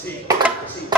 Sí, sí.